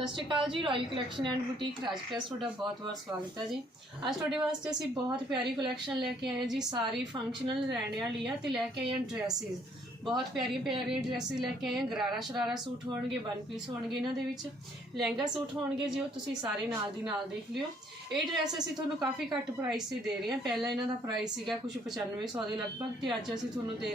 ਸਤਿ ਸ਼੍ਰੀ ਅਕਾਲ ਜੀ ਰਾਇਲ ਕਲੈਕਸ਼ਨ ਐਂਡ ਬੁਟੀਕ ਰਾਜਪ੍ਰੈਸ ਤੁਹਾਡਾ ਬਹੁਤ-ਬਹੁਤ ਸਵਾਗਤ ਹੈ ਜੀ। ਅੱਜ ਤੁਹਾਡੇ ਵਾਸਤੇ ਅਸੀਂ ਬਹੁਤ ਪਿਆਰੀ ਕਲੈਕਸ਼ਨ ਲੈ ਕੇ ਆਏ ਜੀ, ਸਾਰੀ ਫੰਕਸ਼ਨਲ ਰਹਿਣ ਵਾਲੀ ਆ ਤੇ ਲੈ ਕੇ ਆਏ ਹਾਂ ਡਰੈਸਿਸ ਬਹੁਤ ਪਿਆਰੀਆਂ ਪਿਆਰੀਆਂ ਡਰੈਸਿਸ ਲੈ ਕੇ ਆਏ ਹਾਂ। ਗਰਾਰਾ ਸ਼ਰਾਰਾ ਸੂਟ ਹੋਣਗੇ ਵਨ ਪੀਸ ਹੋਣਗੇ ਇਹਨਾਂ ਦੇ ਵਿੱਚ। ਲਹਿੰਗਾ ਸੂਟ ਹੋਣਗੇ ਜੋ ਤੁਸੀਂ ਸਾਰੇ ਨਾਲ ਦੀ ਨਾਲ ਦੇਖ ਲਿਓ। ਇਹ ਡਰੈਸ ਅਸੀਂ ਤੁਹਾਨੂੰ ਕਾਫੀ ਘੱਟ ਪ੍ਰਾਈਸ ਤੇ ਦੇ ਰਹੇ ਹਾਂ। ਪਹਿਲਾਂ ਇਹਨਾਂ ਦਾ ਪ੍ਰਾਈਸ ਸੀਗਾ ਕੁਝ 9500 ਦੇ ਲਗਭਗ ਤੇ ਅੱਜ ਅਸੀਂ ਤੁਹਾਨੂੰ ਦੇ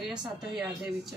ਰਹੇ ਹਾਂ 7000 ਦੇ ਵਿੱਚ।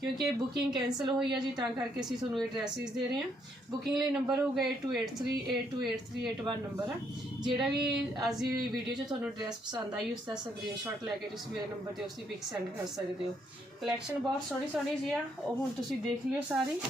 ਕਿਉਂਕਿ ਇਹ ਬੁਕਿੰਗ ਕੈਨਸਲ ਹੋਈ ਹੈ ਜੀ, ਤਾਂ ਕਰਕੇ ਅਸੀਂ ਤੁਹਾਨੂੰ ਇਹ ਡਰੈਸਿਸ ਦੇ ਰਹੇ ਹਾਂ। ਬੁਕਿੰਗ ਲਈ ਨੰਬਰ ਹੋਊਗਾ 8283828381 ਨੰਬਰ ਹੈ ਜਿਹੜਾ ਵੀ ਅੱਜ ਦੀ ਵੀਡੀਓ 'ਚ ਤੁਹਾਨੂੰ ਡਰੈਸ ਪਸੰਦ ਆਈ ਉਸ ਦਾ ਸਕਰੀਨਸ਼ਾਟ ਲੈ ਕੇ ਤੁਸੀਂ ਮੇਰੇ ਨੰਬਰ ਤੇ ਉਸ ਦੀ ਪਿਕ ਸੈਂਡ ਕਰ ਸਕਦੇ ਹੋ। ਕਲੈਕਸ਼ਨ ਬਹੁਤ ਸੋਹਣੀ ਸੋਹਣੀ ਜੀ ਆ। ਉਹ ਹੁਣ ਤੁਸੀਂ ਦੇਖ ਲਿਓ ਸਾਰੀ।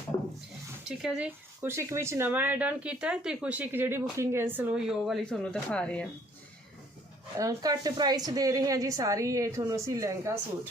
ਠੀਕ ਹੈ ਜੀ? ਕੁਛ ਇੱਕ ਵਿੱਚ ਨਵਾਂ ਐਡ ਆਨ ਕੀਤਾ ਹੈ ਤੇ ਕੁਛ ਇੱਕ ਜਿਹੜੀ ਬੁਕਿੰਗ ਕੈਨਸਲ ਹੋਈ, ਉਹ ਵਾਲੀ ਤੁਹਾਨੂੰ ਦਿਖਾ ਰਹੇ ਆ ਅਹ ਘੱਟ ਪ੍ਰਾਈਸ ਦੇ ਰਹੇ ਹਾਂ ਜੀ ਸਾਰੀ, ਇਹ ਤੁਹਾਨੂੰ ਅਸੀਂ ਲਹਿੰਗਾ ਸੂਟ।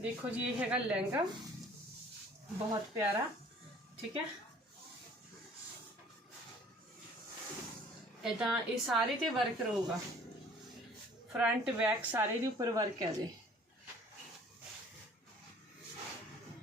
ਦੇਖੋ ਜੀ, ਇਹ ਹੈਗਾ ਲਹਿੰਗਾ। ਬਹੁਤ ਪਿਆਰਾ, ਠੀਕ ਹੈ? ਇਦਾਂ ਇਹ ਸਾਰੇ ਤੇ ਵਰਕ ਰਹੂਗਾ। ਫਰੰਟ ਬੈਕ ਸਾਰੇ ਦੇ ਉੱਪਰ ਵਰਕ ਹੈ ਜੀ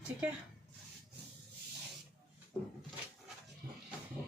ਠੀਕ ਹੈ?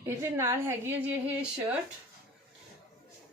ਇਹਦੇ ਨਾਲ ਹੈਗੀ ਹੈ ਜੀ ਇਹ ਸ਼ਰਟ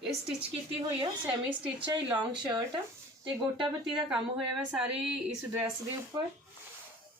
ਇਹ ਸਟਿਚ ਕੀਤੀ ਹੋਈ ਆ ਸੈਮੀ ਸਟਿਚ ਹੈ ਲੌਂਗ ਸ਼ਰਟ ਆ। ਤੇ ਗੋਟਾ ਪੱਤੀ ਦਾ ਕੰਮ ਹੋਇਆ ਵਾ ਸਾਰੀ ਇਸ ਡਰੈਸ ਦੇ ਉੱਪਰ।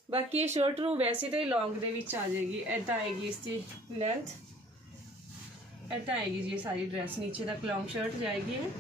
ਬਾਕੀ ਇਹ ਸ਼ਰਟ ਨੂੰ ਵੈਸੇ ਤਾਂ ਲੌਂਗ ਦੇ ਵਿੱਚ ਆ ਜਾਏਗੀ ਐਦਾਂ ਆਏਗੀ ਇਸ ਦੀ ਲੈਂਥ ਐਦਾਂ ਆਏਗੀ ਜੀ ਇਹ ਸਾਰੀ ਡਰੈਸ ਨੀਚੇ ਤੱਕ ਲੌਂਗ ਸ਼ਰਟ ਜਾਏਗੀ ਇਹ।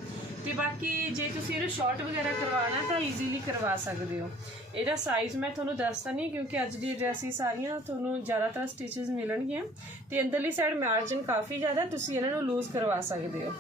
ਤੇ ਬਾਕੀ ਜੇ ਤੁਸੀਂ ਇਹਨੂੰ ਸ਼ਾਰਟ ਵਗੈਰਾ ਕਰਵਾਉਣਾ ਤਾਂ ਈਜ਼ੀਲੀ ਕਰਵਾ ਸਕਦੇ ਹੋ। ਇਹਦਾ ਸਾਈਜ਼ ਮੈਂ ਤੁਹਾਨੂੰ ਦੱਸਦਾ ਨਹੀਂ, ਕਿਉਂਕਿ ਅੱਜ ਦੀ ਡਰੈਸਿਸ ਸਾਰੀਆਂ ਤੁਹਾਨੂੰ ਜ਼ਿਆਦਾਤਰ ਸਟਿਚਸ ਮਿਲਣਗੀਆਂ। ਤੇ ਅੰਦਰਲੀ ਸਾਈਡ ਮਾਰਜਨ ਕਾਫੀ ਜ਼ਿਆਦਾ, ਤੁਸੀਂ ਇਹਨਾਂ ਨੂੰ ਲੂਜ਼ ਕਰਵਾ ਸਕਦੇ ਹੋ।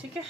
ਠੀਕ ਹੈ?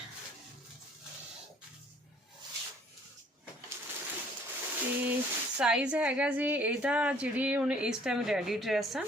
ਤੇ ਸਾਈਜ਼ ਹੈਗਾ ਜੀ, ਇਹਦਾ ਜਿਹੜੀ ਹੁਣ ਇਸ ਟਾਈਮ ਰੈਡੀ ਡਰੈਸ ਆ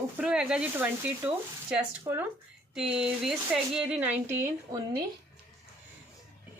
ਉੱਪਰੋਂ ਹੈਗਾ ਜੀ 22 ਚੈਸਟ ਕੋਲੋਂ ਤੇ ਵੇਸਟ ਹੈਗੀ ਇਹਦੀ 19 19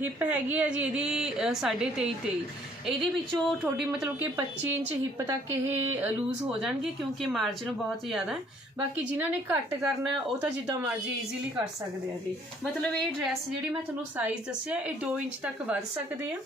ਹਿਪ ਹੈਗੀ ਹੈ ਜੀ ਇਹਦੀ ਅ, ਸਾਢੇ 23 23 ਇਹਦੇ ਵਿੱਚੋਂ ਤੁਹਾਡੀ ਮਤਲਬ ਕਿ 25 ਇੰਚ ਹਿੱਪ ਤੱਕ ਇਹ ਲੂਜ਼ ਹੋ ਜਾਣਗੇ ਕਿਉਂਕਿ ਮਾਰਜਨ ਬਹੁਤ ਜ਼ਿਆਦਾ ਹੈ। ਬਾਕੀ ਜਿਨ੍ਹਾਂ ਨੇ ਘੱਟ ਕਰਨਾ ਉਹ ਤਾਂ ਜਿੱਦਾਂ ਮਰਜ਼ੀ ਈਜ਼ੀਲੀ ਕਰ ਸਕਦੇ ਆ ਜੀ। ਮਤਲਬ ਇਹ ਡਰੈਸ ਜਿਹੜੀ ਮੈਂ ਤੁਹਾਨੂੰ ਸਾਈਜ਼ ਦੱਸਿਆ ਇਹ 2 ਇੰਚ ਤੱਕ ਵੱਧ ਸਕਦੇ ਆ।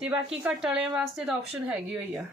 ਤੇ ਬਾਕੀ ਘੱਟ ਵਾਲਿਆਂ ਵਾਸਤੇ ਤਾਂ ਆਪਸ਼ਨ ਹੈਗੀ ਹੋਈ ਆ।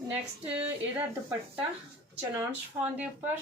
ਨੈਕਸਟ ਇਹਦਾ ਦੁਪੱਟਾ ਚਨੌਨ ਸ਼ਫਾਨ ਦੇ ਉੱਪਰ।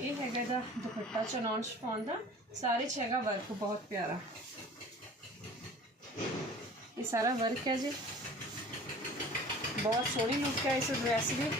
ਇਹ ਹੈਗਾ ਦਾ ਦੁਪੱਟਾ ਚਨੌਨ ਸ਼ਫਾਨ ਦਾ। ਸਾਰੇ 'ਚ ਹੈਗਾ ਵਰਕ ਬਹੁਤ ਪਿਆਰਾ। ਇਹ ਸਾਰਾ ਵਰਕ ਹੈ ਜੀ। ਬਹੁਤ ਸੋਹਣੀ ਲੁੱਕ ਹੈ ਇਸ ਡਰੈਸ ਦੀ।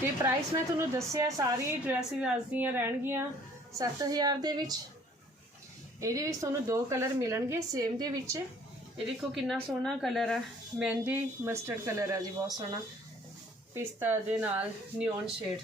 ਤੇ ਪ੍ਰਾਈਸ ਮੈਂ ਤੁਹਾਨੂੰ ਦੱਸਿਆ, ਸਾਰੀ ਡਰੈਸਿਸ ਅੱਜ ਦੀਆਂ ਰਹਿਣਗੀਆਂ 7000 ਦੇ ਵਿੱਚ। ਇਹਦੇ ਵਿੱਚ ਤੁਹਾਨੂੰ ਦੋ ਕਲਰ ਮਿਲਣਗੇ ਸੇਮ ਦੇ ਵਿੱਚ। ਇਹ ਦੇਖੋ ਕਿੰਨਾ ਸੋਹਣਾ ਕਲਰ ਹੈ ਮਹਿੰਦੀ ਮਸਟਰਡ ਕਲਰ ਹੈ ਜੀ, ਬਹੁਤ ਸੋਹਣਾ। ਪਿਸਤਾ ਦੇ ਨਾਲ ਨਿਓਨ ਸ਼ੇਡ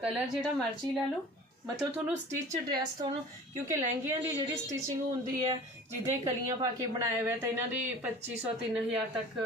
ਕਲਰ ਜਿਹੜਾ ਮਰਜ਼ੀ ਲੈ ਲਓ। ਮਤਲਬ ਤੁਹਾਨੂੰ ਸਟਿਚ ਡਰੈਸ ਤੁਹਾਨੂੰ ਕਿਉਂਕਿ ਲਹਿੰਗਿਆਂ ਦੀ ਜਿਹੜੀ ਸਟਿਚਿੰਗ ਹੁੰਦੀ ਹੈ, ਜਿੱਦਾਂ ਕਲੀਆਂ ਪਾ ਕੇ ਬਣਾਏ ਹੋਇਆ ਤਾਂ ਇਹਨਾਂ ਦੀ 2500 3000 ਤੱਕ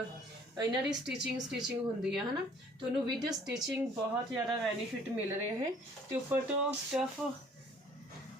ਇਹਨਾਂ ਦੀ ਸਟਿਚਿੰਗ ਸਟਿਚਿੰਗ ਹੁੰਦੀ ਹੈ ਹਨਾ? ਤੁਹਾਨੂੰ ਵਿਦ ਸਟਿਚਿੰਗ ਬਹੁਤ ਜ਼ਿਆਦਾ ਬੈਨੀਫਿਟ ਮਿਲ ਰਿਹਾ ਹੈ ਤੇ ਉੱਪਰ ਤੋਂ ਸਟਫ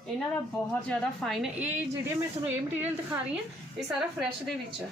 ਇਹਨਾਂ ਦਾ ਬਹੁਤ ਜ਼ਿਆਦਾ ਫਾਈਨ ਹੈ। ਇਹ ਜਿਹੜੇ ਮੈਂ ਤੁਹਾਨੂੰ ਇਹ ਮਟੀਰੀਅਲ ਦਿਖਾ ਰਹੀ ਹਾਂ, ਇਹ ਸਾਰਾ ਫਰੈਸ਼ ਦੇ ਵਿੱਚ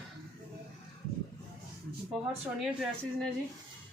ਬਹੁਤ ਸੋਹਣੀਆਂ ਡਰੈਸਿਸ ਨੇ ਜੀ।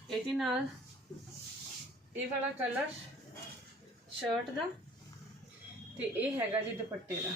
ਇਹਦੇ ਨਾਲ ਇਹ ਵਾਲਾ ਕਲਰ ਸ਼ਰਟ ਦਾ ਤੇ ਇਹ ਹੈਗਾ ਜੀ ਦੁਪੱਟੇ ਦਾ।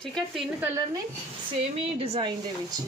ਠੀਕ ਹੈ, ਤਿੰਨ ਕਲਰ ਨੇ ਸੇਮ ਹੀ ਡਿਜ਼ਾਈਨ ਦੇ ਵਿੱਚ।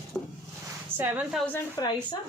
7000 ਪ੍ਰਾਈਸ ਆ।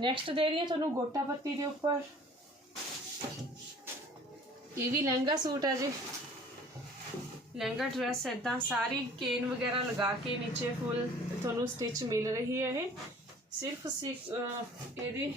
ਨੈਕਸਟ ਦੇ ਰਹੀ ਹਾਂ, ਤੁਹਾਨੂੰ ਗੋਟਾ ਪੱਤੀ ਦੇ ਉੱਪਰ। ਇਹ ਵੀ ਲਹਿੰਗਾ ਸੂਟ ਆ ਜੀ। ਲਹਿੰਗਾ ਡਰੈਸ ਐਦਾਂ ਸਾਰੀ ਕੇਨ ਵਗੈਰਾ ਲਗਾ ਕੇ ਨੀਚੇ ਫੁੱਲ ਤੁਹਾਨੂੰ ਸਟਿਚ ਮਿਲ ਰਹੀ ਹੈ ਇਹ। ਸਿਰਫ ਸਿ- ਇਹਦੀ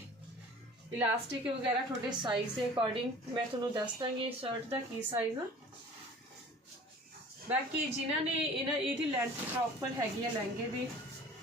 ਇਲਾਸਟਿਕ ਵਗੈਰਾ ਤੁਹਾਡੇ ਸਾਈਜ਼ ਦੇ ਅਕੋਰਡਿੰਗ ਮੈਂ ਤੁਹਾਨੂੰ ਦੱਸ ਦਾਂਗੀ ਸ਼ਰਟ ਦਾ ਕੀ ਸਾਈਜ਼ ਆ ਬਾਕੀ ਜਿਨ੍ਹਾਂ ਨੇ ਇਹਨਾਂ ਇਹਦੀ ਲੈਂਥ ਪ੍ਰੋਪਰ ਹੈਗੀ ਹੈ ਲਹਿੰਗੇ ਦੀ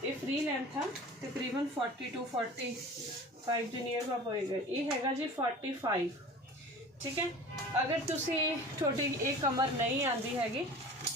ਇਹ ਫ੍ਰੀ ਲੈਂਥ ਆ ਤਕਰੀਬਨ 40 ਟੂ 45 ਦੇ ਨੀਅਰ ਅਬਾਊਟ ਹੋਏਗਾ ਇਹ ਹੈਗਾ ਜੀ 45 ਠੀਕ ਹੈ ਅਗਰ ਤੁਸੀਂ ਤੁਹਾਡੀ ਇਹ ਕਮਰ ਨਹੀਂ ਆਂਦੀ ਹੈਗੀ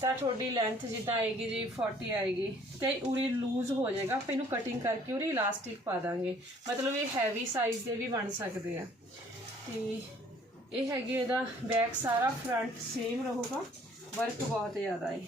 ਤਾਂ ਤੁਹਾਡੀ ਲੈਂਥ ਜਿੱਦਾਂ ਆਏਗੀ ਜੀ 40 ਆਏਗੀ ਤੇ ਉਰੇ ਲੂਜ਼ ਹੋ ਜਾਏਗਾ, ਆਪਾਂ ਇਹਨੂੰ ਕਟਿੰਗ ਕਰਕੇ ਉਰੇ ਇਲਾਸਟਿਕ ਪਾ ਦਾਂਗੇ। ਮਤਲਬ ਇਹ ਹੈਵੀ ਸਾਈਜ਼ ਦੇ ਵੀ ਬਣ ਸਕਦੇ ਆ। ਤੇ ਇਹ ਹੈਗੀ ਇਹਦਾ ਬੈਕ ਸਾਰਾ ਫਰੰਟ ਸੇਮ ਰਹੂਗਾ ਵਰਕ ਬਹੁਤ ਜ਼ਿਆਦਾ ਹੈ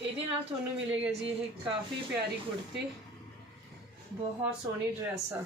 ਇਹਦੇ ਨਾਲ ਤੁਹਾਨੂੰ ਮਿਲੇਗਾ ਜੀ ਇਹ ਕਾਫੀ ਪਿਆਰੀ ਕੁੜਤੀ, ਬਹੁਤ ਸੋਹਣੀ ਡਰੈਸ ਆ।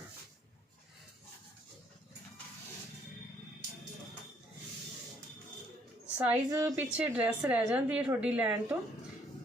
ਸਾਈਜ਼ ਪਿੱਛੇ ਡਰੈਸ ਰਹਿ ਜਾਂਦੀ ਹੈ ਤੁਹਾਡੀ ਲੈਣ ਤੋਂ,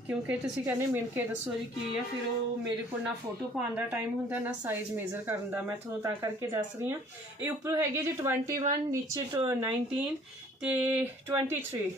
ਕਿਉਂਕਿ ਤੁਸੀਂ ਕਹਿੰਦੇ ਮਿਣ ਕੇ ਦੱਸੋ ਜੀ ਕੀ ਹੈ, ਫਿਰ ਉਹ ਮੇਰੇ ਕੋਲ ਨਾ ਫੋਟੋ ਪਾਉਣ ਦਾ ਟਾਈਮ ਹੁੰਦਾ, ਨਾ ਸਾਈਜ਼ ਮੇਜ਼ਰ ਕਰਨ ਦਾ। ਮੈਂ ਤੁਹਾਨੂੰ ਤਾਂ ਕਰਕੇ ਦੱਸ ਰਹੀ ਹਾਂ। ਇਹ ਉੱਪਰੋਂ ਹੈਗੇ ਜੀ 21 ਨੀਚੇ ਤੋਂ 19 ਤੇ 23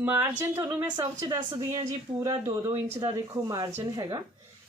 ਮਾਰਜਨ ਤੁਹਾਨੂੰ ਮੈਂ ਸਭ ਚ ਦੱਸਦੀ ਹਾਂ ਜੀ, ਪੂਰਾ 2-2 ਇੰਚ ਦਾ ਦੇਖੋ ਮਾਰਜਨ ਹੈਗਾ।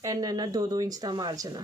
ਇੰਨਾ ਇੰਨਾ 2-2 ਇੰਚ ਦਾ ਮਾਰਜਨ ਆ।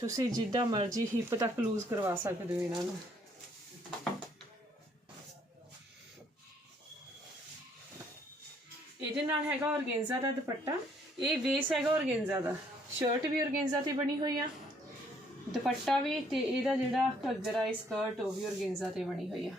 ਤੁਸੀਂ ਜਿੱਦਾਂ ਮਰਜ਼ੀ ਹਿੱਪ ਤੱਕ ਲੂਜ਼ ਕਰਵਾ ਸਕਦੇ ਹੋ ਇਹਨਾਂ ਨੂੰ। ਇਹਦੇ ਨਾਲ ਹੈਗਾ ਔਰਗੇਂਜ਼ਾ ਦਾ ਦੁਪੱਟਾ। ਇਹ ਬੇਸ ਹੈਗਾ ਔਰਗੇਂਜ਼ਾ ਦਾ। ਸ਼ਰਟ ਵੀ ਔਰਗੇਂਜ਼ਾ ਤੇ ਬਣੀ ਹੋਈ ਆ। ਦੁਪੱਟਾ ਵੀ ਤੇ ਇਹਦਾ ਜਿਹੜਾ ਘੱਗਰਾ ਹੈ ਸਕਰਟ, ਉਹ ਵੀ ਔਰਗੇਂਜ਼ਾ ਤੇ ਬਣੀ ਹੋਈ ਆ।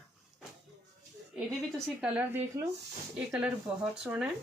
ਇਹਦੇ ਵੀ ਤੁਸੀਂ ਕਲਰ ਦੇਖ ਲਓ। ਇਹ ਕਲਰ ਬਹੁਤ ਸੋਹਣਾ ਹੈ।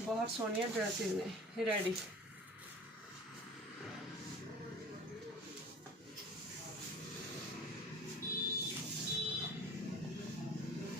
ਬਹੁਤ ਸੋਹਣੀਆਂ ਡਰੈਸਿਸ ਨੇ। ਰੈਡੀ।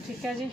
ਠੀਕ ਹੈ ਜੀ।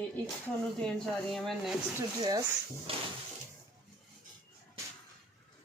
ਤੇ ਇੱਕ ਤੁਹਾਨੂੰ ਦੇਣ ਜਾ ਰਹੀ ਹਾਂ ਮੈਂ ਨੈਕਸਟ ਡਰੈਸ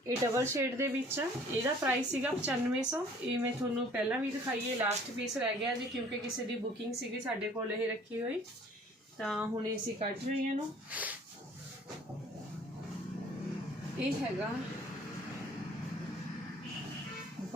ਇਹ ਡਬਲ ਸ਼ੇਡ ਦੇ ਵਿੱਚ ਆ। ਇਹਦਾ ਪ੍ਰਾਈਸ ਸੀਗਾ 9500 ਇਹ ਮੈਂ ਤੁਹਾਨੂੰ ਪਹਿਲਾਂ ਵੀ ਦਿਖਾਈ ਹੈ ਲਾਸਟ ਪੀਸ ਰਹਿ ਗਿਆ ਜੀ, ਕਿਉਂਕਿ ਕਿਸੇ ਦੀ ਬੁਕਿੰਗ ਸੀਗੀ ਸਾਡੇ ਕੋਲ ਇਹ ਰੱਖੀ ਹੋਈ। ਤਾਂ ਹੁਣ ਅਸੀਂ ਕੱਢ ਰਹੀ ਹਾਂ ਇਹਨੂੰ। ਇਹ ਹੈਗਾ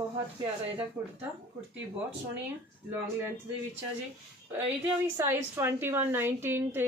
ਬਹੁਤ ਪਿਆਰਾ ਇਹਦਾ ਕੁੜਤਾ, ਕੁੜਤੀ ਬਹੁਤ ਸੋਹਣੀ ਹੈ ਲੌਂਗ ਲੈਂਥ ਦੇ ਵਿੱਚ ਆ ਜੀ। ਇਹਦੇ ਵੀ ਸਾਈਜ਼ 21 19 ਤੇ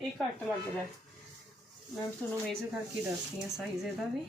ਇਹ ਘੱਟ ਲੱਗਦਾ ਮੈਂ ਤੁਹਾਨੂੰ ਮੇਜ਼ਰ ਕਰਕੇ ਦੱਸਦੀ ਹਾਂ ਸਾਈਜ਼ ਇਹਦਾ ਵੀ।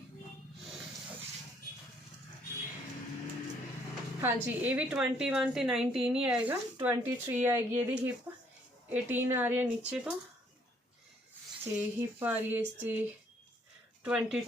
ਹਾਂਜੀ, ਇਹ ਵੀ 21 ਤੇ 19 ਹੀ ਆਏਗਾ 23 ਆਏਗੀ ਇਹਦੀ ਹਿਪ 18 ਆ ਰਹੀ ਹੈ ਨੀਚੇ ਤੋਂ। ਤੇ ਹਿਪ ਆ ਰਹੀ ਹੈ ਇਸ ਦੀ 22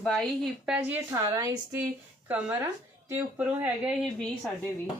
22 ਹਿਪ ਹੈ ਜੀ 18 ਇਸ ਦੀ ਕਮਰ ਆ, ਤੇ ਉੱਪਰੋਂ ਹੈਗਾ ਇਹ 20 ਸਾਡੇ 20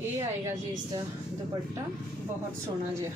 ਇਹ ਆਏਗਾ ਜੀ ਇਸ ਦਾ ਦੁਪੱਟਾ, ਬਹੁਤ ਸੋਹਣਾ ਜਿਹਾ।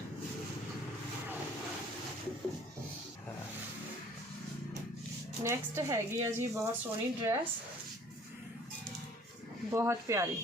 ਨੈਕਸਟ ਹੈਗੀ ਆ ਜੀ ਬਹੁਤ ਸੋਹਣੀ ਡਰੈਸ ਬਹੁਤ ਪਿਆਰੀ।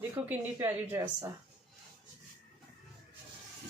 ਦੇਖੋ ਕਿੰਨੀ ਪਿਆਰੀ ਡਰੈਸ ਆ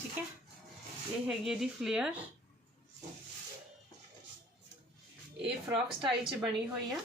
ਠੀਕ ਹੈ ਇਹ ਹੈਗੀ ਇਹਦੀ ਫਲੇਅਰ। ਇਹ ਫਰੋਕ ਸਟਾਈਲ ਚ ਬਣੀ ਹੋਈ ਆ।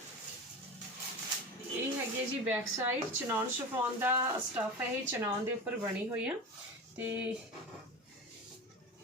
ਇਹ ਹੈਗੀ ਹੈ ਜੀ ਬੈਕ ਸਾਈਡ। ਚਨੌਨ ਸ਼ਿਫੋਨ ਦਾ ਸਟਫ ਹੈ ਇਹ ਚਨੌਨ ਦੇ ਉੱਪਰ ਬਣੀ ਹੋਈ ਆ। ਤੇ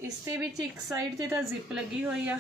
ਇਸ ਦੇ ਵਿੱਚ ਇੱਕ ਸਾਈਡ ਤੇ ਤਾਂ ਜ਼ਿਪ ਲੱਗੀ ਹੋਈ ਆ।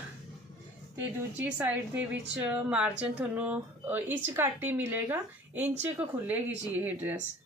ਤੇ ਦੂਜੀ ਸਾਈਡ ਦੇ ਵਿੱਚ ਮਾਰਜਨ ਤੁਹਾਨੂੰ ਇੰਚ ਘੱਟ ਹੀ ਮਿਲੇਗਾ। ਇੰਚ ਕੁ ਖੁੱਲੇਗੀ ਜੀ ਇਹ ਡਰੈਸ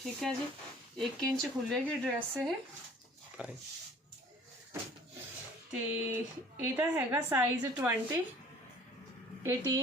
ਠੀਕ ਹੈ ਜੀ? 1 ਇੰਚ ਖੁੱਲੇਗੀ ਡਰੈਸ ਇਹ। ਤੇ ਇਹਦਾ ਹੈਗਾ ਸਾਈਜ਼ 20 18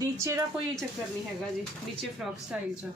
ਨੀਚੇ ਦਾ ਕੋਈ ਚੱਕਰ ਨਹੀਂ ਹੈਗਾ ਜੀ ਨੀਚੇ ਫਰੋਕ ਸਟਾਈਲ ਚ।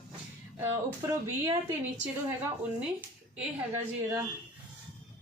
ਉੱਪਰੋਂ 20 ਹੈ ਤੇ ਨੀਚੇ ਤੋਂ ਹੈਗਾ 19 ਇਹ ਹੈਗਾ ਜੀ ਇਹਦਾ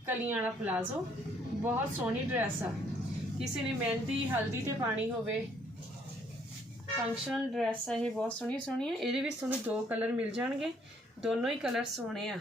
ਕਲੀਆਂ ਵਾਲਾ ਪਲਾਜ਼ੋ। ਬਹੁਤ ਸੋਹਣੀ ਡਰੈਸ ਆ। ਕਿਸੇ ਨੇ ਮਹਿੰਦੀ ਹਲਦੀ ਤੇ ਪਾਣੀ ਹੋਵੇ। ਫੰਕਸ਼ਨਲ ਡਰੈਸ ਆ ਇਹ ਬਹੁਤ ਸੋਹਣੀ ਸੋਹਣੀ ਹੈ ਇਹਦੇ ਵਿੱਚ ਤੁਹਾਨੂੰ ਦੋ ਕਲਰ ਮਿਲ ਜਾਣਗੇ। ਦੋਨੋਂ ਹੀ ਕਲਰ ਸੋਹਣੇ ਆ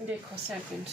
ਦੇਖੋ ਸੈਕਿੰਡ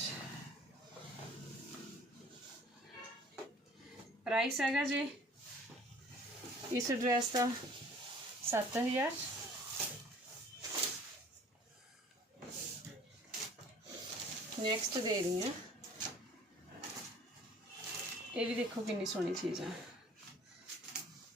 ਪ੍ਰਾਈਸ ਹੈਗਾ ਜੀ ਇਸ ਡਰੈਸ ਦਾ 7000 ਨੈਕਸਟ ਦੇ ਰਹੀ ਹਾਂ ਇਹ ਵੀ ਦੇਖੋ ਕਿੰਨੀ ਸੋਹਣੀ ਚੀਜ਼ ਆ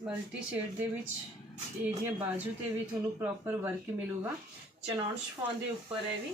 ਮਲਟੀ ਸ਼ੇਡ ਦੇ ਵਿੱਚ ਇਹਦੀਆਂ ਬਾਜੂ ਤੇ ਵੀ ਤੁਹਾਨੂੰ ਪ੍ਰੋਪਰ ਵਰਕ ਮਿਲੂਗਾ। ਚਨੌਨ ਸ਼ਫੋਨ ਦੇ ਉੱਪਰ ਹੈ ਵੀ।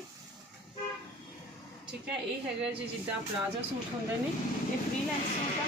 ਠੀਕ ਹੈ, ਇਹ ਹੈਗਾ ਜੀ ਜਿੱਦਾਂ ਪਲਾਜ਼ੋ ਸੂਟ ਹੁੰਦੇ ਨੇ। ਇਹ ਫ੍ਰੀ ਹੈਂਡ ਸੂਟ ਆ।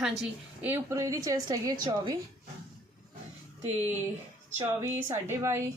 ਹਾਂਜੀ, ਇਹ ਉੱਪਰੋਂ ਇਹਦੀ ਚੈਸਟ ਹੈਗੀ ਹੈ 24 ਤੇ 24 ਸਾਢੇ 22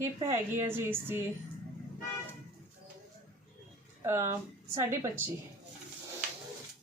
ਹਿਪ ਹੈਗੀ ਹੈ ਜੀ ਇਸ ਦੀ ਸਾਢੇ 25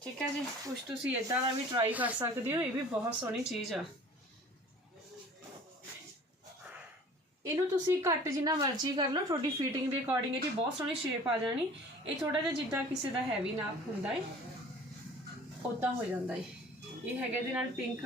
ਠੀਕ ਹੈ ਜੀ, ਕੁਛ ਤੁਸੀਂ ਇਦਾਂ ਦਾ ਵੀ ਟਰਾਈ ਕਰ ਸਕਦੇ ਹੋ, ਇਹ ਵੀ ਬਹੁਤ ਸੋਹਣੀ ਚੀਜ਼ ਆ। ਇਹਨੂੰ ਤੁਸੀਂ ਘੱਟ ਜਿੰਨਾ ਮਰਜ਼ੀ ਕਰ ਲਓ, ਤੁਹਾਡੀ ਫਿਟਿੰਗ ਦੇ ਅਕੋਰਡਿੰਗ ਇਹਦੀ ਬਹੁਤ ਸੋਹਣੀ ਸ਼ੇਪ ਆ ਜਾਣੀ। ਇਹ ਥੋੜਾ ਜਿਹਾ ਜਿੱਦਾਂ ਕਿਸੇ ਦਾ ਹੈਵੀ ਨਾਪ ਹੁੰਦਾ ਏ ਉਦਾਂ ਹੋ ਜਾਂਦਾ ਏ। ਇਹ ਹੈਗਾ ਇਹਦੇ ਨਾਲ ਪਿੰਕ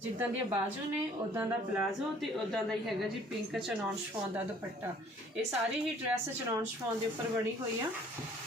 ਜਿੱਦਾਂ ਦੀਆਂ ਬਾਜੂ ਨੇ ਉਦਾਂ ਦਾ ਪਲਾਜ਼ੋ ਤੇ ਉਦਾਂ ਦਾ ਹੀ ਹੈਗਾ ਜੀ ਪਿੰਕ ਚਨੌਨ ਸ਼ਫੋਨ ਦਾ ਦੁਪੱਟਾ। ਇਹ ਸਾਰੀ ਹੀ ਡਰੈਸ ਚਨੌਨ ਸ਼ਫੋਨ ਦੇ ਉੱਪਰ ਬਣੀ ਹੋਈ ਆ।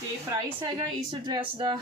ਤੇ ਪ੍ਰਾਈਸ ਹੈਗਾ ਇਸ ਡਰੈਸ ਦਾ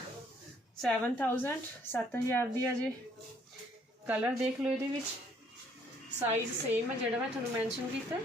7000 7000 ਦੀ ਆ ਜੀ। ਕਲਰ ਦੇਖ ਲਓ ਇਹਦੇ ਵਿੱਚ। ਸਾਈਜ਼ ਸੇਮ ਹੈ ਜਿਹੜਾ ਮੈਂ ਤੁਹਾਨੂੰ ਮੈਂਸ਼ਨ ਕੀਤਾ।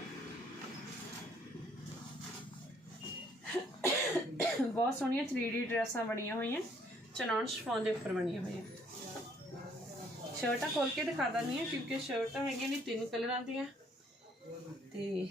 ਬਹੁਤ ਸੋਹਣੀਆਂ 3D ਡਰੈਸਾਂ ਬਣੀਆਂ ਹੋਈਆਂ। ਚਨੌਨ ਸ਼ਫੋਨ ਦੇ ਉੱਪਰ ਬਣੀਆਂ ਹੋਈਆਂ। ਸ਼ਰਟਾਂ ਖੋਲ ਕੇ ਦਿਖਾ ਦਿੰਦੀ ਹਾਂ, ਕਿਉਂਕਿ ਸ਼ਰਟਾਂ ਹੈਗੀਆਂ ਨੇ ਤਿੰਨ ਕਲਰਾਂ ਦੀਆਂ। ਤੇ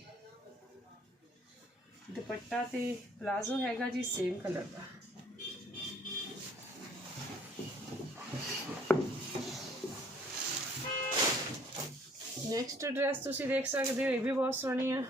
ਦੁਪੱਟਾ ਤੇ ਪਲਾਜ਼ੋ ਹੈਗਾ ਜੀ ਸੇਮ ਕਲਰ ਦਾ। ਨੈਕਸਟ ਡਰੈਸ ਤੁਸੀਂ ਦੇਖ ਸਕਦੇ ਹੋ, ਇਹ ਵੀ ਬਹੁਤ ਸੋਹਣੀ ਆ।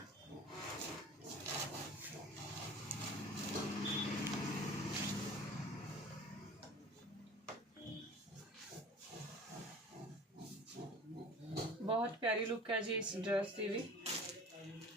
ਬਹੁਤ ਪਿਆਰੀ ਲੁੱਕ ਹੈ ਜੀ ਇਸ ਡਰੈਸ ਦੀ ਵੀ।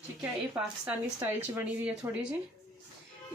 ਠੀਕ ਹੈ, ਇਹ ਪਾਕਿਸਤਾਨੀ ਸਟਾਈਲ ਚ ਬਣੀ ਹੋਈ ਹੈ ਥੋੜੀ ਜੀ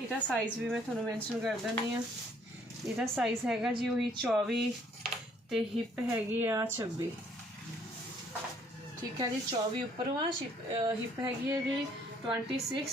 ਇਹਦਾ ਸਾਈਜ਼ ਵੀ ਮੈਂ ਤੁਹਾਨੂੰ ਮੈਂਸ਼ਨ ਕਰ ਦਿੰਦੀ ਆ ਇਹਦਾ ਸਾਈਜ਼ ਹੈਗਾ ਜੀ ਉਹੀ 24 ਤੇ ਹਿਪ ਹੈਗੀ ਆ 26 ਠੀਕ ਹੈ ਜੀ 24 ਉੱਪਰੋਂ ਆ ਹਿਪ ਹੈਗੀ ਹੈ ਜੀ 26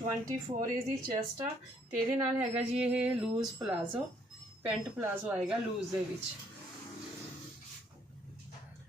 24 ਇਹਦੀ ਚੈਸਟ ਆ, ਤੇ ਇਹਦੇ ਨਾਲ ਹੈਗਾ ਜੀ ਇਹ ਲੂਜ਼ ਪਲਾਜ਼ੋ ਪੈਂਟ ਪਲਾਜ਼ੋ ਆਏਗਾ ਲੂਜ਼ ਦੇ ਵਿੱਚ।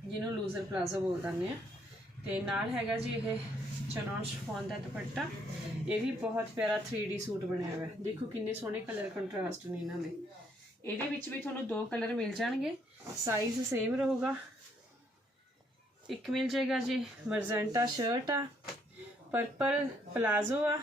ਜਿਹਨੂੰ ਲੂਜ਼ਰ ਪਲਾਜ਼ੋ ਬੋਲ ਦਿੰਦੇ ਆ। ਤੇ ਨਾਲ ਹੈਗਾ ਜੀ ਇਹ ਚਨੌਨ ਸ਼ਫੋਨ ਦਾ ਦੁਪੱਟਾ, ਇਹ ਵੀ ਬਹੁਤ ਪਿਆਰਾ 3D ਸੂਟ ਬਣਿਆ ਹੋਇਆ। ਦੇਖੋ ਕਿੰਨੇ ਸੋਹਣੇ ਕਲਰ ਕੰਟਰਾਸਟ ਨੇ ਇਹਨਾਂ ਦੇ। ਇਹਦੇ ਵਿੱਚ ਵੀ ਤੁਹਾਨੂੰ ਦੋ ਕਲਰ ਮਿਲ ਜਾਣਗੇ। ਸਾਈਜ਼ ਸੇਮ ਰਹੂਗਾ। ਇੱਕ ਮਿਲ ਜਾਏਗਾ ਜੀ ਮਰਜ਼ੈਂਟਾ ਸ਼ਰਟ ਆ ਪਰਪਲ ਪਲਾਜ਼ੋ ਆ,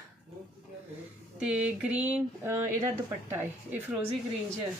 ਤੇ ਗ੍ਰੀਨ ਇਹਦਾ ਦੁਪੱਟਾ ਹੈ ਇਹ ਫਰੋਜ਼ੀ ਗ੍ਰੀਨ ਚ ਹੈ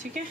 ਠੀਕ ਹੈ?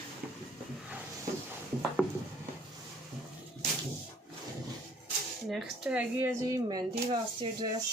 ਨੈਕਸਟ ਹੈਗੀ ਹੈ ਜੀ ਮਹਿੰਦੀ ਵਾਸਤੇ ਡਰੈਸ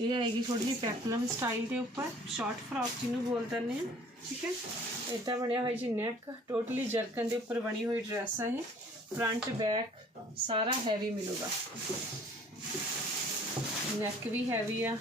ਇਹ ਆਏਗੀ ਥੋੜੀ ਜਿਹੀ ਪੈਪਲਮ ਸਟਾਈਲ ਦੇ ਉੱਪਰ ਸ਼ਾਰਟ ਫਰॉक ਜਿਹਨੂੰ ਬੋਲ ਦਿੰਦੇ ਆ ਠੀਕ ਹੈ? ਇਦਾਂ ਬਣਿਆ ਹੋਇਆ ਜੀ ਨੈਕ ਟੋਟਲੀ ਜਰਕਨ ਦੇ ਉੱਪਰ ਬਣੀ ਹੋਈ ਡਰੈਸ ਆ ਇਹ। ਫਰੰਟ ਬੈਕ ਸਾਰਾ ਹੈਵੀ ਮਿਲੂਗਾ। ਨੈਕ ਵੀ ਹੈਵੀ ਆ,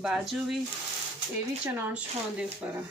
ਬਾਜੂ ਵੀ, ਇਹ ਵੀ ਚਨੌਨ ਸ਼ਫੋਨ ਦੇ ਉੱਪਰ ਆ।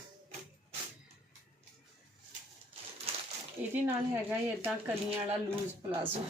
ਇਹਦੇ ਨਾਲ ਹੈਗਾ ਇਹ ਇਦਾਂ ਕਲੀਆਂ ਵਾਲਾ ਲੂਜ਼ ਪਲਾਜ਼ੋ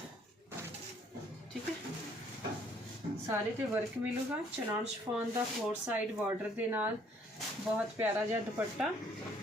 ਠੀਕ ਹੈ ਸਾਰੇ ਤੇ ਵਰਕ ਮਿਲੂਗਾ। ਚਨੌਨ ਸ਼ਫੋਨ ਦਾ ਫੋਰ ਸਾਈਡ ਬਾਰਡਰ ਦੇ ਨਾਲ ਬਹੁਤ ਪਿਆਰਾ ਜਿਹਾ ਦੁਪੱਟਾ।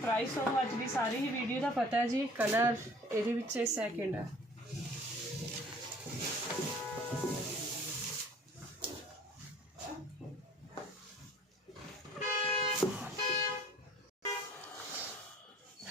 ਪ੍ਰਾਈਸ ਤੁਹਾਨੂੰ ਅੱਜ ਵੀ ਸਾਰੀ ਹੀ ਵੀਡੀਓ ਦਾ ਪਤਾ ਹੈ ਜੀ। ਕਲਰ ਇਹਦੇ ਵਿੱਚ ਸੈਕਿੰਡ ਹੈ।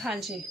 ਹਾਂਜੀ।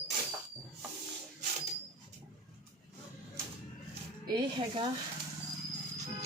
ਇਹ ਹੈਗਾ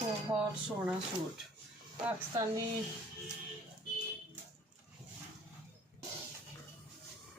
ਬਹੁਤ ਸੋਹਣਾ ਸੂਟ। ਪਾਕਿਸਤਾਨੀ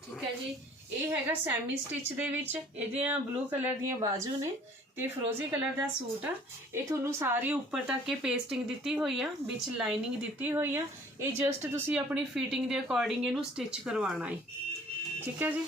ਠੀਕ ਹੈ ਜੀ। ਇਹ ਹੈਗਾ ਸੈਮੀ ਸਟਿਚ ਦੇ ਵਿੱਚ। ਇਹਦੀਆਂ ਬਲੂ ਕਲਰ ਦੀਆਂ ਬਾਜੂ ਨੇ ਤੇ ਫਰੋਜ਼ੀ ਕਲਰ ਦਾ ਸੂਟ ਆ। ਇਹ ਤੁਹਾਨੂੰ ਸਾਰੀ ਉੱਪਰ ਤੱਕ ਇਹ ਪੇਸਟਿੰਗ ਦਿੱਤੀ ਹੋਈ ਆ, ਵਿੱਚ ਲਾਈਨਿੰਗ ਦਿੱਤੀ ਹੋਈ ਆ। ਇਹ ਜਸਟ ਤੁਸੀਂ ਆਪਣੀ ਫਿਟਿੰਗ ਦੇ ਅਕੋਰਡਿੰਗ ਇਹਨੂੰ ਸਟਿਚ ਕਰਵਾਉਣਾ ਹੈ ਠੀਕ ਹੈ ਜੀ।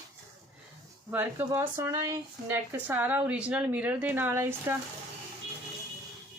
ਵਰਕ ਬਹੁਤ ਸੋਹਣਾ ਹੈ ਨੈਕ ਸਾਰਾ origignal ਮਿਰਰ ਦੇ ਨਾਲ ਹੈ ਇਸ ਦਾ।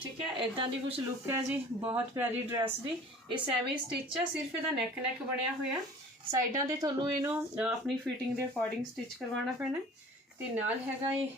ਠੀਕ ਹੈ ਇਦਾਂ ਦੀ ਕੁਝ ਲੁੱਕ ਹੈ ਜੀ, ਬਹੁਤ ਪਿਆਰੀ ਡਰੈਸ ਦੀ ਇਹ ਸੈਮੀ ਸਟਿਚ ਹੈ ਸਿਰਫ ਇਹਦਾ ਨੈਕ ਨੈਕ ਬਣਿਆ ਹੋਇਆ। ਸਾਈਡਾਂ ਤੇ ਤੁਹਾਨੂੰ ਇਹਨੂੰ ਆਪਣੀ ਫਿਟਿੰਗ ਦੇ ਅਕੋਰਡਿੰਗ ਸਟਿਚ ਕਰਵਾਉਣਾ ਪੈਣਾ ਹੈ। ਤੇ ਨਾਲ ਹੈਗਾ ਇਹ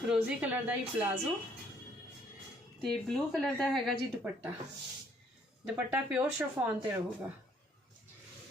ਫਰੋਜ਼ੀ ਕਲਰ ਦਾ ਹੀ ਪਲਾਜ਼ੋ ਤੇ ਬਲੂ ਕਲਰ ਦਾ ਹੈਗਾ ਜੀ ਦੁਪੱਟਾ। ਦੁਪੱਟਾ ਪਿਓਰ ਸ਼ਫੋਨ ਤੇ ਰਹੂਗਾ।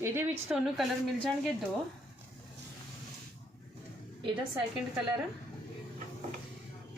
ਇਹਦੇ ਵਿੱਚ ਤੁਹਾਨੂੰ ਕਲਰ ਮਿਲ ਜਾਣਗੇ ਦੋ। ਇਹਦਾ ਸੈਕੰਡ ਕਲਰ ਹੈ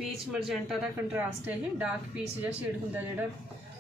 ਪੀਚ ਮਰਜੈਂਟਾ ਦਾ ਕੰਟਰਾਸਟ ਹੈ ਇਹ। ਡਾਰਕ ਪੀਚ ਜਿਹਾ ਸ਼ੇਡ ਹੁੰਦਾ ਜਿਹੜਾ,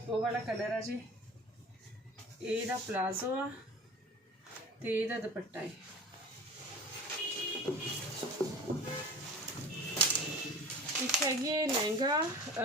ਉਹ ਵਾਲਾ ਕਲਰ ਆ ਜੀ। ਇਹ ਦਾ ਪਲਾਜ਼ੋ ਆ ਤੇ ਇਹਦਾ ਦੁਪੱਟਾ ਹੈ। ਇੱਕ ਹੈਗੀ ਹੈ ਲਹਿੰਗਾ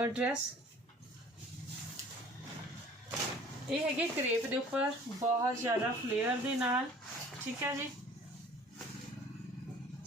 ਡਰੈਸ। ਇਹ ਹੈਗੇ ਕਰੇਪ ਦੇ ਉੱਪਰ, ਬਹੁਤ ਜ਼ਿਆਦਾ ਫਲੇਅਰ ਦੇ ਨਾਲ। ਠੀਕ ਹੈ ਜੀ।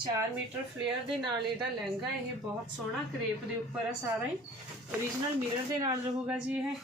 4 ਮੀਟਰ ਫਲੇਅਰ ਦੇ ਨਾਲ ਇਹਦਾ ਲਹਿੰਗਾ, ਇਹ ਬਹੁਤ ਸੋਹਣਾ ਕਰੇਪ ਦੇ ਉੱਪਰ ਆ ਸਾਰਾ ਹੀ। Origignal ਮਿਰਰ ਦੇ ਨਾਲ ਰਹੂਗਾ ਜੀ ਇਹ।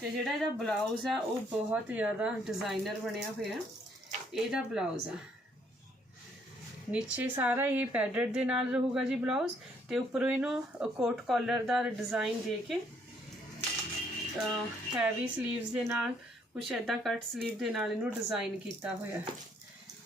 ਤੇ ਜਿਹੜਾ ਇਹਦਾ ਬਲਾਊਜ਼ ਆ, ਉਹ ਬਹੁਤ ਜ਼ਿਆਦਾ ਡਿਜ਼ਾਈਨਰ ਬਣਿਆ ਹੋਇਆ। ਇਹਦਾ ਬਲਾਊਜ਼ ਆ। ਨੀਚੇ ਸਾਰਾ ਇਹ ਪੈਡਡ ਦੇ ਨਾਲ ਰਹੂਗਾ ਜੀ ਬਲਾਊਜ਼ ਤੇ ਉੱਪਰੋਂ ਇਹਨੂੰ ਕੋਟ ਕਾਲਰ ਦਾ ਡਿਜ਼ਾਈਨ ਦੇ ਕੇ ਹੈਵੀ ਸਲੀਵਸ ਦੇ ਨਾਲ, ਕੁਛ ਐਦਾਂ ਕੱਟ ਸਲੀਵ ਦੇ ਨਾਲ ਇਹਨੂੰ ਡਿਜ਼ਾਈਨ ਕੀਤਾ ਹੋਇਆ।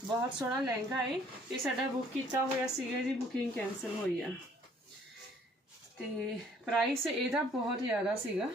ਬਹੁਤ ਸੋਹਣਾ ਲਹਿੰਗਾ ਹੈ ਇਹ ਸਾਡਾ ਬੁੱਕ ਕੀਤਾ ਹੋਇਆ ਸੀਗਾ ਜੀ ਬੁਕਿੰਗ ਕੈਨਸਲ ਹੋਈ ਆ। ਤੇ ਪ੍ਰਾਈਸ ਇਹਦਾ ਬਹੁਤ ਜ਼ਿਆਦਾ ਸੀਗਾ।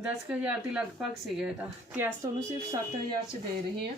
10000 ਦੇ ਲਗਭਗ ਸੀਗਾ ਇਹਦਾ। ਕੈਸ ਤੁਹਾਨੂੰ ਸਿਰਫ 7000 ਚ ਦੇ ਰਹੇ ਹਾਂ।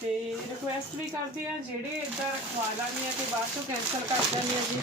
ਤੇ ਰਿਕੁਐਸਟ ਵੀ ਕਰਦੇ ਆ ਜਿਹੜੇ ਇਦਾਂ ਰਖਵਾ ਲੈਂਦੇ ਆ ਤੇ ਬਾਅਦ ਚੋਂ ਕੈਨਸਲ ਕਰ ਦਿੰਦੇ ਆ ਜੀ,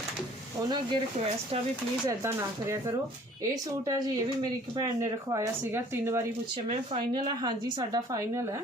ਉਹਨਾਂ ਅੱਗੇ ਰਿਕੁਐਸਟ ਆ ਵੀ ਪਲੀਜ਼ ਇਦਾਂ ਨਾ ਕਰਿਆ ਕਰੋ। ਇਹ ਸੂਟ ਹੈ ਜੀ, ਇਹ ਵੀ ਮੇਰੀ ਇੱਕ ਭੈਣ ਨੇ ਰਖਵਾਇਆ ਸੀਗਾ, ਤਿੰਨ ਵਾਰੀ ਪੁੱਛਿਆ। ਮੈਂ ਫਾਈਨਲ ਆ। ਹਾਂਜੀ, ਸਾਡਾ ਫਾਈਨਲ ਹੈ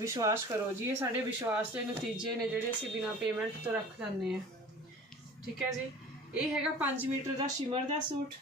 ਵਿਸ਼ਵਾਸ ਕਰੋ ਜੀ, ਇਹ ਸਾਡੇ ਵਿਸ਼ਵਾਸ ਦੇ ਨਤੀਜੇ ਨੇ ਜਿਹੜੇ ਅਸੀਂ ਬਿਨਾਂ ਪੇਮੈਂਟ ਤੋਂ ਰੱਖ ਦਿੰਦੇ ਆ ਠੀਕ ਹੈ ਜੀ? ਇਹ ਹੈਗਾ 5 ਮੀਟਰ ਦਾ ਸ਼ਿਮਰ ਦਾ ਸੂਟ।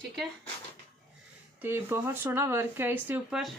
ਠੀਕ ਹੈ? ਤੇ ਬਹੁਤ ਸੋਹਣਾ ਵਰਕ ਹੈ ਇਸ ਦੇ ਉੱਪਰ।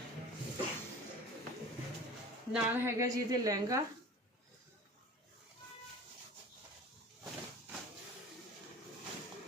ਨਾਲ ਹੈਗਾ ਜੀ ਇਹਦੇ ਲਹਿੰਗਾ।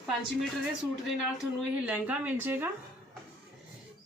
ਪੰਜ ਮੀਟਰ ਦੇ ਸੂਟ ਦੇ ਨਾਲ ਤੁਹਾਨੂੰ ਇਹ ਲਹਿੰਗਾ ਮਿਲ ਜਾਏਗਾ।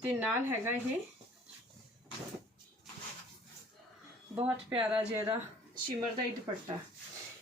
ਤੇ ਨਾਲ ਹੈਗਾ ਇਹ ਬਹੁਤ ਪਿਆਰਾ ਜਿਹੜਾ ਸ਼ਿਮਰ ਦਾ ਹੀ ਦੁਪੱਟਾ।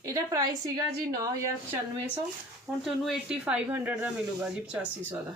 ਇਹਦਾ ਪ੍ਰਾਈਸ ਸੀਗਾ ਜੀ 9900 ਹੁਣ ਤੁਹਾਨੂੰ 8500 ਦਾ ਮਿਲੂਗਾ ਜੀ 8500 ਦਾ।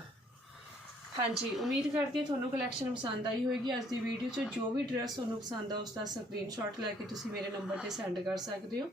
ਹਾਂਜੀ, ਉਮੀਦ ਕਰਦੀ ਹਾਂ ਤੁਹਾਨੂੰ ਕਲੈਕਸ਼ਨ ਪਸੰਦ ਆਈ ਹੋਵੇਗੀ ਅੱਜ ਦੀ ਵੀਡੀਓ 'ਚ ਜੋ ਵੀ ਡਰੈਸ ਤੁਹਾਨੂੰ ਪਸੰਦ ਆ ਉਸ ਦਾ ਸਕਰੀਨਸ਼ਾਟ ਲੈ ਕੇ ਤੁਸੀਂ ਮੇਰੇ ਨੰਬਰ ਤੇ ਸੈਂਡ ਕਰ ਸਕਦੇ ਹੋ।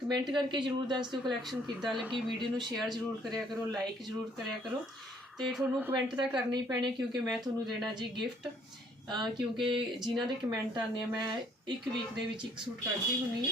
ਕਮੈਂਟ ਕਰਕੇ ਜਰੂਰ ਦੱਸ ਦਿਓ ਕਲੈਕਸ਼ਨ ਕਿੱਦਾਂ ਲੱਗੀ। ਵੀਡੀਓ ਨੂੰ ਸ਼ੇਅਰ ਜਰੂਰ ਕਰਿਆ ਕਰੋ ਲਾਈਕ ਜਰੂਰ ਕਰਿਆ ਕਰੋ। ਤੇ ਤੁਹਾਨੂੰ ਕਮੈਂਟ ਤਾਂ ਕਰਨੇ ਹੀ ਪੈਣੇ, ਕਿਉਂਕਿ ਮੈਂ ਤੁਹਾਨੂੰ ਦੇਣਾ ਜੀ ਗਿਫਟ ਕਿਉਂਕਿ ਜਿਨ੍ਹਾਂ ਦੇ ਕਮੈਂਟ ਆਉਂਦੇ ਆ, ਮੈਂ ਇੱਕ ਵੀਕ ਦੇ ਵਿੱਚ ਇੱਕ ਸੂਟ ਕੱਢਦੀ ਹੁੰਨੀ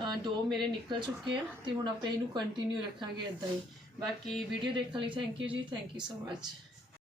ਆ ਦੋ ਮੇਰੇ ਨਿਕਲ ਚੁੱਕੇ ਆ ਤੇ ਹੁਣ ਆਪਾਂ ਇਹਨੂੰ ਕੰਟੀਨਿਊ ਰੱਖਾਂਗੇ ਇਦਾਂ ਹੀ। ਬਾਕੀ ਵੀਡੀਓ ਦੇਖਣ ਲਈ ਥੈਂਕ ਯੂ ਜੀ ਥੈਂਕ ਯੂ ਸੋ ਮੱਚ